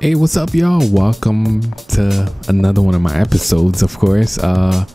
Hey, what's up, y'all? Welcome to another one of my episodes, of course. Uh,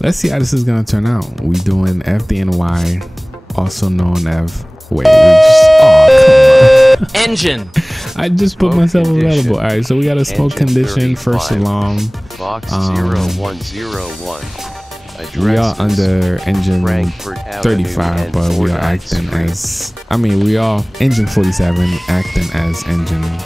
let's see how this is gonna turn out. We doing FDNY, also known as wait, we just oh come on. Engine. I just put Smoke myself condition. available. All right, so we got a smoke Engine condition, first 35. alarm. Box Um, 0101. We are under engine Frankfurt 35, and but we are acting Street. as I mean, we are engine 47 acting as engine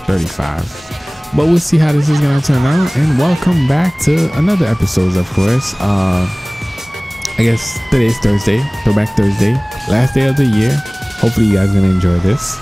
35. But we'll see how this is gonna turn out. And welcome back to another episode, of course. Uh I guess today's Thursday, throwback Thursday, last day of the year. Hopefully you guys gonna enjoy this.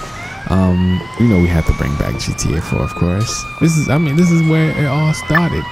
Um, you know we had to bring back GTA 4, of course. This is I mean, this is where it all started.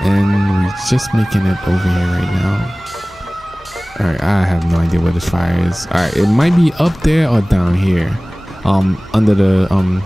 And we're just making it over here right now. All right, I have no idea where this fire is. All right, it might be up there or down here, um, under the um,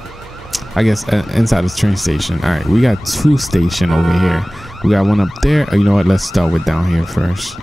I guess uh, inside the train station. All right, we got two station over here. We got one up there. Oh, you know what? Let's start with down here first.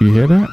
You hear that?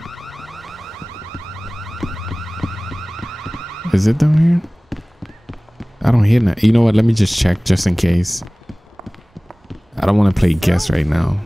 Is it down here? I don't hear that. You know what? Let me just check just in case. I don't want to play guess right now.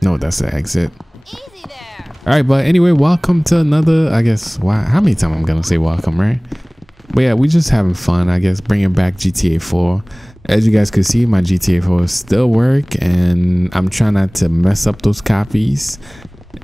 No, that's the exit. All right, but anyway, welcome to another. I guess why? How many times I'm gonna say welcome, right? But yeah, we just having fun. I guess bringing back GTA 4. As you guys could see, my GTA 4 still work, and I'm trying not to mess up those copies.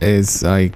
It's like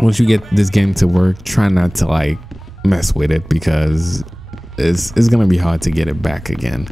once you get this game to work, try not to like mess with it because it's it's gonna be hard to get it back again.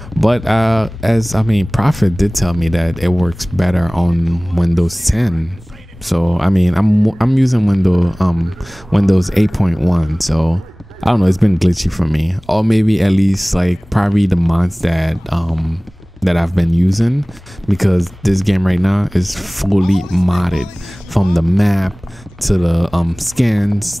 But uh, as I mean, Prophet did tell me that it works better on Windows 10. So I mean, I'm I'm using Windows um Windows 8.1. So I don't know, it's been glitchy for me, or maybe at least like probably the mods that um that I've been using because this game right now is fully modded from the map to the um scans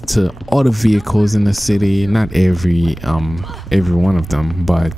to all the vehicles in the city. Not every um every one of them but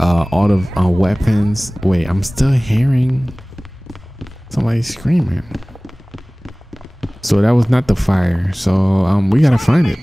uh all of uh, weapons. Wait i'm still hearing somebody screaming. So that was not the fire. So um we gotta find it.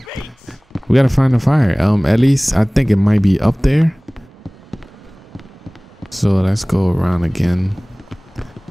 We gotta find the fire. Um at least i think it might be up there so let's go around again.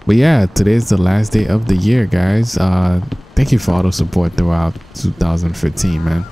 But yeah today's the last day of the year guys. Uh thank you for all the support throughout 2015 man.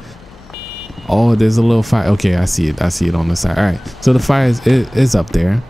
Oh there's a little fire. Okay i see it. I see it on the side. All right so the fire is it is up there.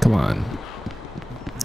Come on.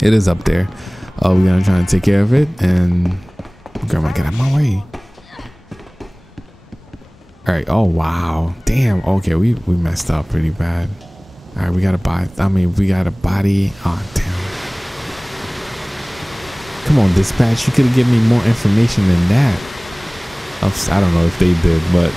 It is up there. Uh we're gonna try and take care of it and grandma get out of my way. All right oh wow. Damn okay we we messed up pretty bad all right we got a body i mean we got a body oh damn come on dispatch you could have given me more information than that. I don't know if they did but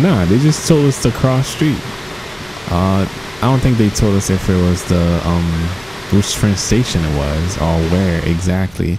nah they just told us to cross street. Uh i don't think they told us if it was the um which train station it was or where exactly.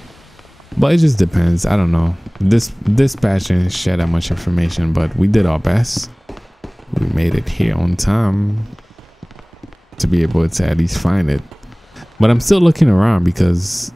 But it just depends i don't know. This dispatch didn't share that much information but we did our best. We made it here on time to be able to at least find it but i'm still looking around because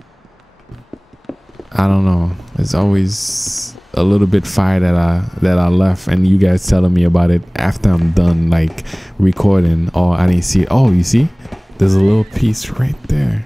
I don't know. It's always a little bit fire that I that I left, and you guys telling me about it after I'm done like recording, or I didn't see it. Oh, you see, there's a little piece right there.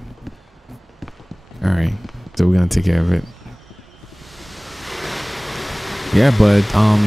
All right, so we're gonna take care of it. Yeah, but um,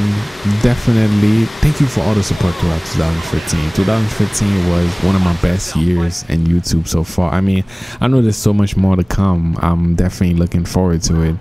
definitely thank you for all the support throughout 2015. 2015 was one of my best years in YouTube so far. I mean, I know there's so much more to come. I'm definitely looking forward to it.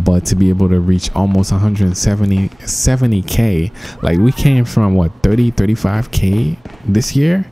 But to be able to reach almost 170 70k, like we came from what 30 35k this year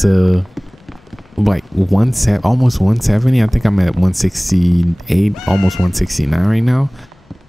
to like one set almost 170. I think I'm at 168, almost 169 right now.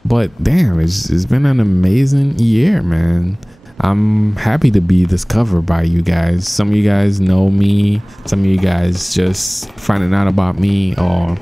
But damn, it's, it's been an amazing year, man. I'm happy to be discovered by you guys. Some of you guys know me. Some of you guys just finding out about me or,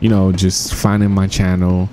you know, just finding my channel.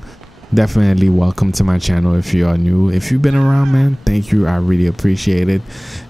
Definitely welcome to my channel if you are new. If you've been around, man, thank you. I really appreciate it.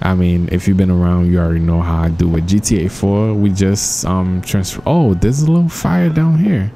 I mean, if you've been around, you already know how I do with GTA 4. We just um transfer. Oh, there's a little fire down here.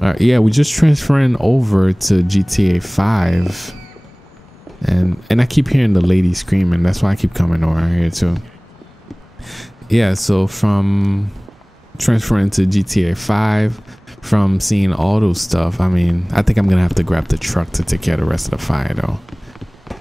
Yeah, we just transferring over to GTA 5 and and I keep hearing the lady screaming. That's why I keep coming over here too. Yeah, so from transferring to GTA 5, from seeing all those stuff, I mean, I think I'm gonna have to grab the truck to take care of the rest of the fire though.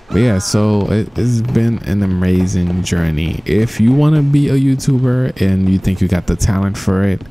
But yeah, so it, it's been an amazing journey. If you want to be a YouTuber and you think you got the talent for it,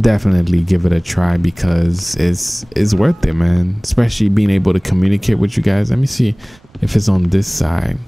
definitely give it a try because it's it's worth it, man. Especially being able to communicate with you guys. Let me see if it's on this side.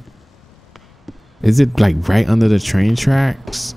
Is it like right under the train tracks?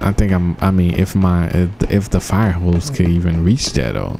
I think I'm. I mean, if my if, the fire hose could even reach there though.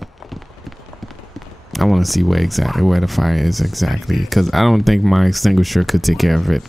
I want to see where exactly where the fire is exactly because I don't think my extinguisher could take care of it.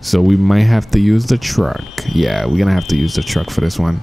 So we might have to use the truck. Yeah, we're gonna have to use the truck for this one.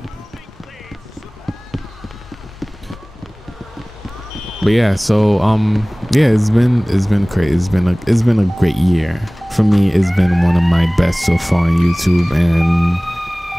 But yeah, so um yeah, it's been it's been great. It's been a it's been a great year. For me, it's been one of my best so far on YouTube and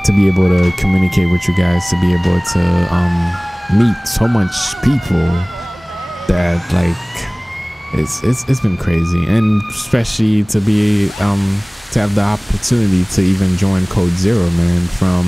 to be able to communicate with you guys, to be able to um meet so much people that like it's it's it's been crazy and especially to be um to have the opportunity to even join code zero man from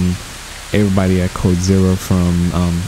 everybody at code zero from um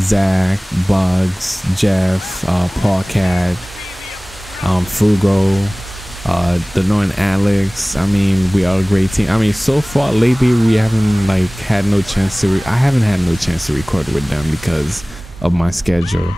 zach bugs jeff uh paul cat um fugo uh the northern alex. I mean we are a great team. I mean so far lately we haven't like had no chance to i haven't had no chance to record with them because of my schedule.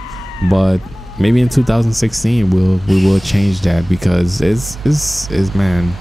But maybe in 2016 we'll we will change that because it's it's it's man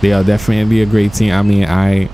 they are definitely a great team. I mean i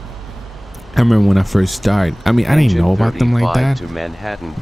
i remember when i first started i mean i didn't know about them like that.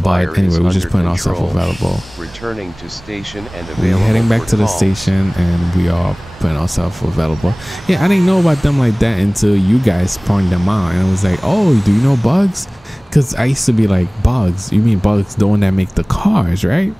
but anyway we're just putting ourselves available. Returning to station and we're heading back to the station and we are putting ourselves available. Yeah i didn't know about them like that until you guys pointed them out. And i was like oh do you know bugs? Because i used to be like bugs? You mean bugs the one that make the cars right?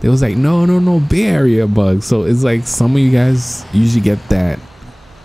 They was like no no no bay area bugs. So it's like some of you guys usually get that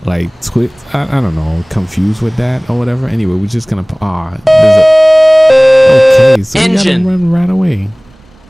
like twit I, I don't know confused with that or whatever. Anyway we're just gonna ah there's a okay so Engine. we gotta run right away.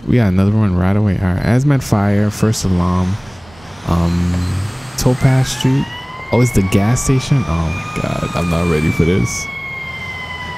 We got another one right away. All right hazmat fire first alarm um topaz street. Oh it's the gas station? Oh my god i'm not ready for this.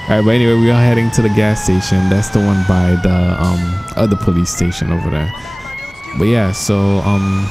All right but anyway we are heading to the gas station. That's the one by the um other police station over there. But yeah so um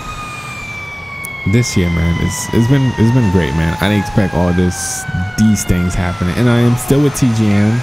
this year man it's it's been it's been great man. I didn't expect all this these things happening. And i am still with tgn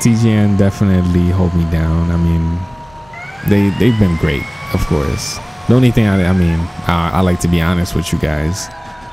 tgn definitely hold me down. I mean they they've been great of course. The only thing i, I mean I, I like to be honest with you guys.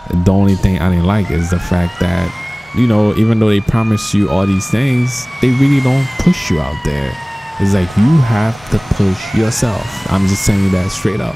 The only thing i didn't like is the fact that you know even though they promise you all these things they really don't push you out there. It's like you have to push yourself. I'm just saying that straight up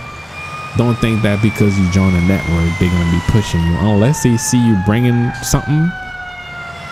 don't think that because you join a network they're gonna be pushing you. Unless they see you bringing something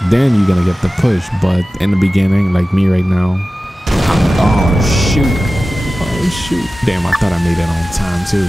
then you're gonna get the push. But in the beginning like me right now I'm- oh shoot. Oh shoot. Damn i thought i made it on time too.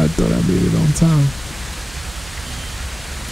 I thought i made it on time.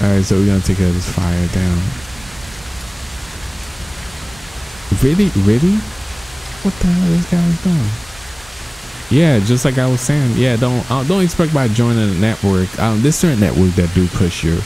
All right so we're gonna take care of this fire down. Really? Really? What the hell this guy's doing yeah, just like I was saying, yeah, don't uh, don't expect by joining a network. Um, there's certain network that do push you,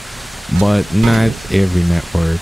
but not every network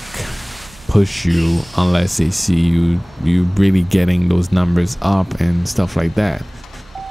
push you unless they see you you really getting those numbers up and stuff like that.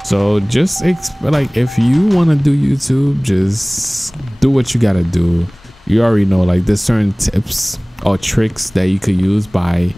So just like if you want to do YouTube, just do what you gotta do. You already know like there's certain tips or tricks that you could use by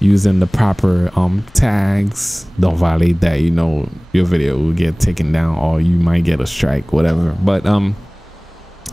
using the proper um tags. Don't violate that you know your video will get taken down or you might get a strike whatever. But um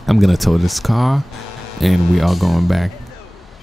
i'm gonna tow this car and we are going back.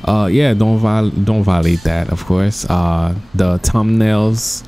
Uh yeah don't viol- don't violate that of course. Uh the thumbnails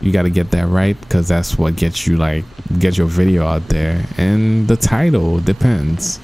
you got to get that right because that's what gets you like get your video out there. And the title depends.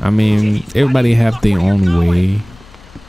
I mean everybody have their own way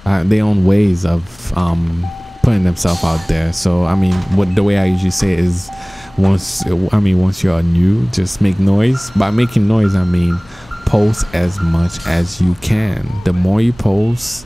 uh, their own ways of um putting themselves out there so i mean what the way i usually say is, once i mean once you're new just make noise by making noise i mean post as much as you can the more you post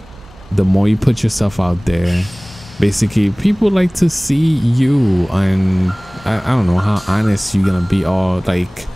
the more you put yourself out there basically people like to see you and I, I don't know how honest you're gonna be or like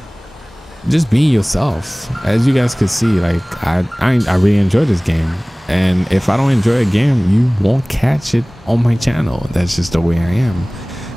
just being yourself. As you guys could see, like I, I, I really enjoy this game. And if I don't enjoy a game, you won't catch it on my channel. That's just the way I am.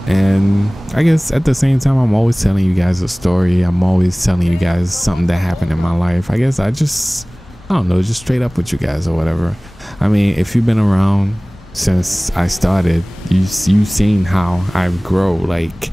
And I guess at the same time, I'm always telling you guys a story. I'm always telling you guys something that happened in my life. I guess I just, I don't know, just straight up with you guys or whatever. I mean, if you've been around since I started, you you've seen how I've grow like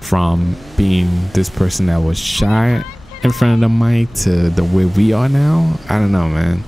from being this person that was shy in front of the mic to the way we are now. I don't know, man.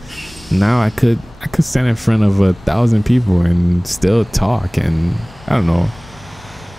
Now I could I could stand in front of a thousand people and still talk and I don't know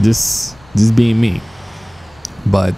just just being me. But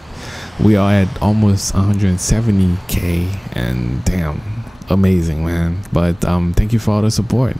we are at almost 170k and damn amazing man. But um thank you for all the support.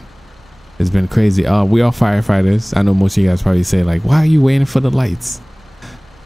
It's been crazy. Uh we are firefighters. I know most of you guys probably say like why are you waiting for the lights?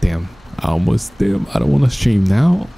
Damn i almost damn i don't want to stream now.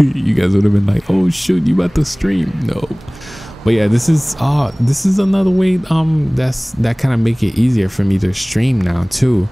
You guys would have been like oh shoot you about to stream? No but yeah this is uh this is another way um that's that kind of make it easier for me to stream now too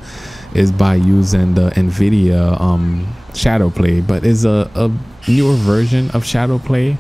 is by using the nvidia um shadow play. But it's a, a newer version of shadow play.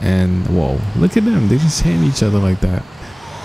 And whoa look at them they just hitting each other like that.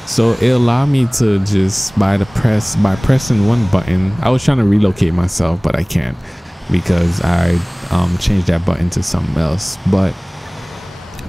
So it allowed me to just by the press by pressing one button i was trying to relocate myself but i can't because i um changed that button to something else. But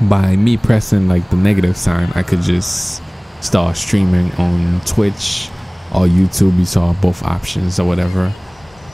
by me pressing like the negative sign i could just start streaming on twitch or youtube. You saw both options or whatever.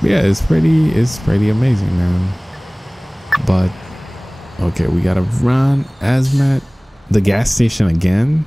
But yeah it's pretty it's pretty amazing man. But okay we gotta run Hazmat the gas station again.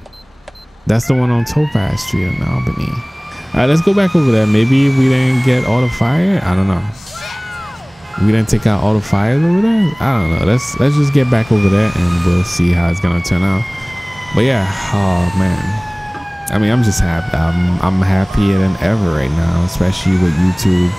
That's the one on topaz street in albany. All right let's go back over there. Maybe we didn't get all the fire. I don't know we didn't take out all the fires over there i don't know let's let's just get back over there and we'll see how it's gonna turn out but yeah oh man I mean, I'm just happy. I'm, I'm happier than ever right now, especially with YouTube.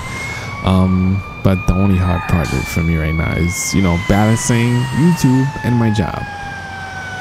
Um, but the only hard part for me right now is, you know, balancing YouTube and my job.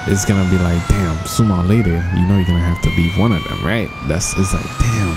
It's gonna be like, damn, sooner or later, you know, you're gonna have to leave one of them, right? That's it's like, damn,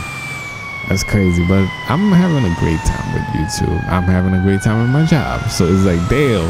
that's crazy. But I'm having a great time with YouTube. I'm having a great time with my job. So it's like, damn,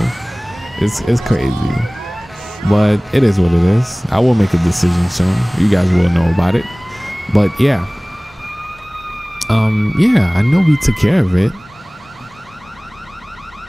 it's it's crazy but it is what it is. I will make a decision soon. You guys will know about it. But yeah. Um, yeah, I know we took care of it.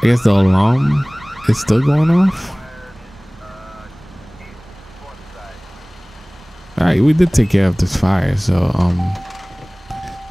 I guess the alarm is still going off. Alright, we did take care of this fire, so um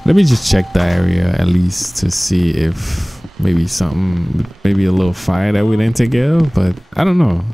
let me just check the area at least to see if maybe something maybe a little fire that we didn't take care of, but I don't know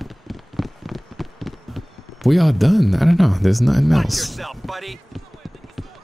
we are done. I don't know. There's nothing else.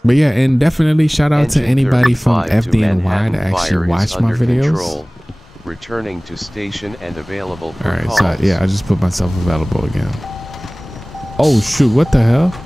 But yeah, and definitely shout out Engine to anybody from FDNY that actually watched my videos. Control, returning to station and available All right, calls. so yeah, I just put myself available again. Oh shoot! What the hell?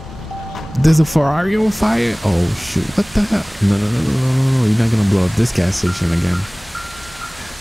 There's a Ferrari on fire. Oh shoot! What the hell? No, no, no, no, no, no! You're not gonna blow up this gas station again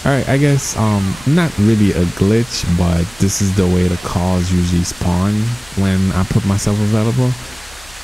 all right i guess um not really a glitch but this is the way the calls usually spawn when i put myself available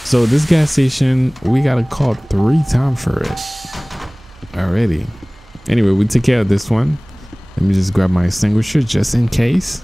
so this gas station we got a call three times for it already anyway we took care of this one let me just grab my extinguisher just in case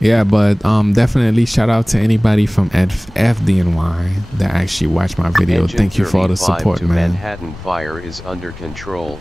yeah but um definitely shout out to anybody from F fdny that actually watched my video. Engine thank you for all the support man. Manhattan fire is under control.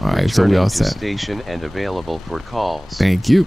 All right so we all set. station and available for calls. Thank you.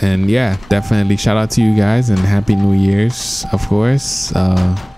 And yeah definitely shout out to you guys and happy new year's of course. Uh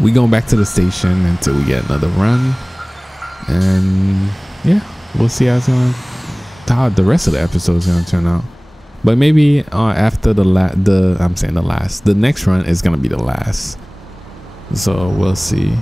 we going back to the station until we get another run. And yeah we'll see how it's gonna how the rest of the episode is gonna turn out but maybe uh, after the la the I'm saying the last, the next run is gonna be the last. So we'll see.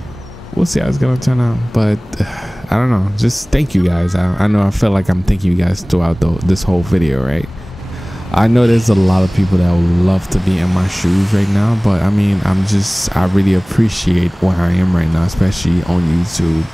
We'll see how it's gonna turn out. But I don't know. Just thank you guys. I, I know I feel like I'm thanking you guys throughout the, this whole video, right? I know there's a lot of people that would love to be in my shoes right now, but I mean, I'm just I really appreciate where I am right now, especially on YouTube,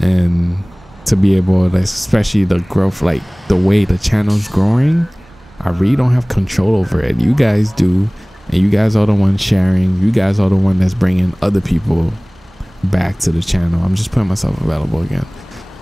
and to be able, to, especially the growth, like the way the channel's growing I really don't have control over it. You guys do, and you guys are the ones sharing. You guys are the one that's bringing other people back to the channel. I'm just putting myself available again.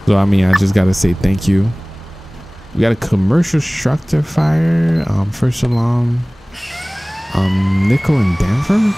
So I mean, I just gotta say thank you. We got a commercial structure fire. Um, first alarm. Um, nickel and Denver.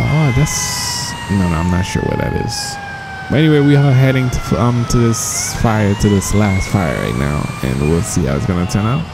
Oh, that's no, no. I'm not sure what that is. But anyway, we are heading to um to this fire to this last fire right now, and we'll see how it's gonna turn out.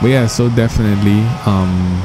But yeah, so definitely um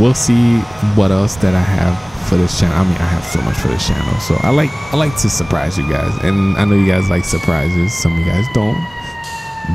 we'll see what else that I have for this channel. I mean, I have so much for this channel, so I like I like to surprise you guys, and I know you guys like surprises. Some of you guys don't,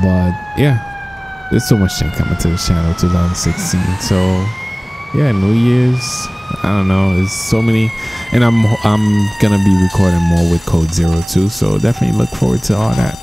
but yeah, there's so much thing coming to the channel 2016. So yeah, New Year's. I don't know. There's so many, and I'm I'm gonna be recording more with Code Zero too. So definitely look forward to all that.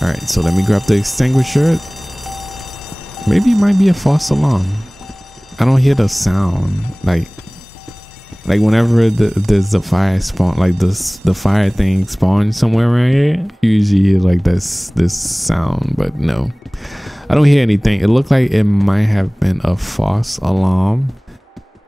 All right, so let me grab the extinguisher. Maybe it might be a false alarm. I don't hear the sound like like whenever the, there's a fire spawn like this the fire thing spawns somewhere around here usually hear like this this sound but no i don't hear anything it looked like it might have been a false alarm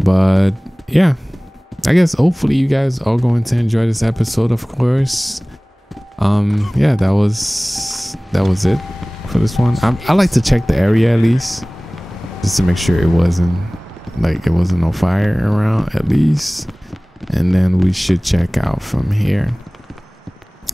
but yeah. I guess hopefully you guys are going to enjoy this episode of course. Um yeah that was that was it for this one. I i like to check the area at least just to make sure it wasn't like it wasn't no fire around at least. And then we should check out from here.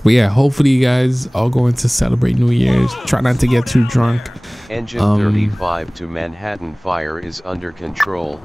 But yeah hopefully you guys all going to celebrate new year's. Try not to get too drunk. Engine Um, 35 to Manhattan fire is under control.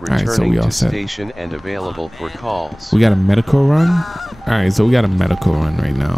Right, so we all set. station and available for calls. we got a medical run? All right so we got a medical run right now.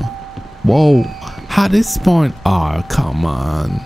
Whoa how this spawn oh come on.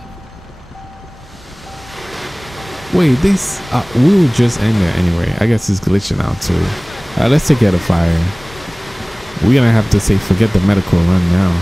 Wait this uh, we were just in there anyway. I guess it's glitching out too. All right let's take out a fire. We're gonna have to say forget the medical run now.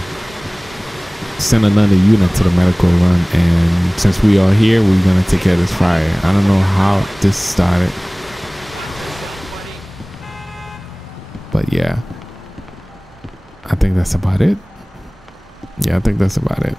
Send another unit to the medical run and since we are here we're gonna take care of this fire. I don't know how this started yeah. I think that's about it. Yeah i think that's about it.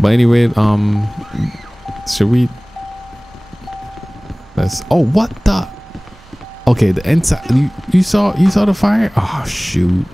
But anyway um should we? Let's oh what the? Okay the inside you, you saw you saw the fire? Oh shoot.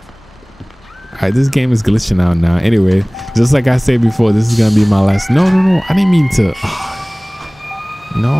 All right this game is glitching out now. Anyway just like i said before this is gonna be my last no no no i didn't mean to. Ah, no.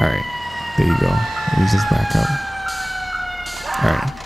All right there you go. Let me just back up all right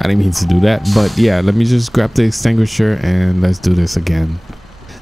I didn't mean to do that, but yeah, let me just grab the extinguisher and let's do this again.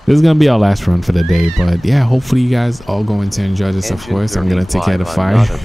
This is gonna be our last run for the day, but yeah, hopefully you guys all going to enjoy this. Of course, I'm gonna take care of the fire.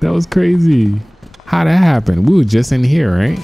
That was crazy. How that happened? We were just in here, right?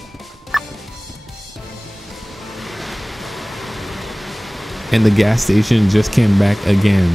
And the gas station just came back again.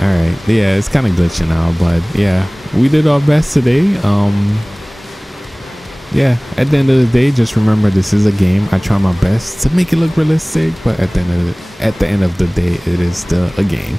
All right, yeah, it's kind of glitching now, but yeah, we did our best today. Um, yeah, at the end of the day, just remember this is a game. I try my best to make it look realistic, but at the end of the, at the end of the day, it is still a game.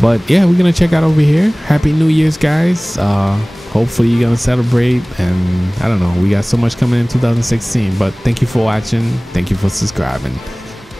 But yeah, we're gonna check out over here. Happy New Year's, guys. Uh, hopefully you're gonna celebrate, and I don't know, we got so much coming in 2016. But thank you for watching. Thank you for subscribing.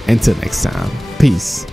Until next time, peace.